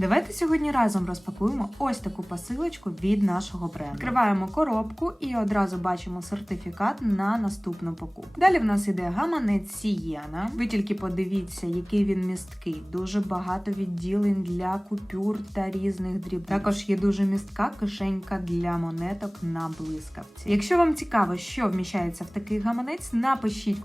Давайте сьогодні разом розпакуємо ось таку посилочку від нашого бренду. Відкриваємо коробку і одразу бачимо сертифікат на наступну покупку. Далі в нас іде гаманець Сієна. Ви тільки подивіться, який він місткий. Дуже багато відділень для купюр та різних дріб. Також є дуже містка кишенька для монеток на блискавці. Якщо вам цікаво, що вміщається в такий гаманець, напишіть в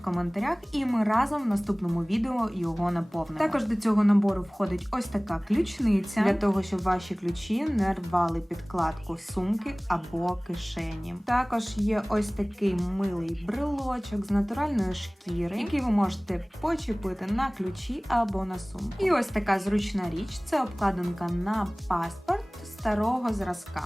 коментарях, і ми разом в наступному відео його наповнимо. Також до цього набору входить ось така ключниця для того, щоб ваші ключі не рвали підкладку сумки або кишені. Також є ось такий милий брелочок з натуральної шкіри, який ви можете почепити на ключі або на сумку. І ось така зручна річ це обкладинка на паспорт старого зразка,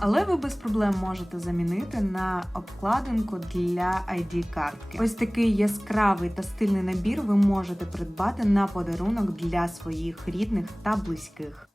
але ви без проблем можете замінити на обкладинку для id картки. Ось такий яскравий та стильний набір ви можете придбати на подарунок для своїх рідних та близьких.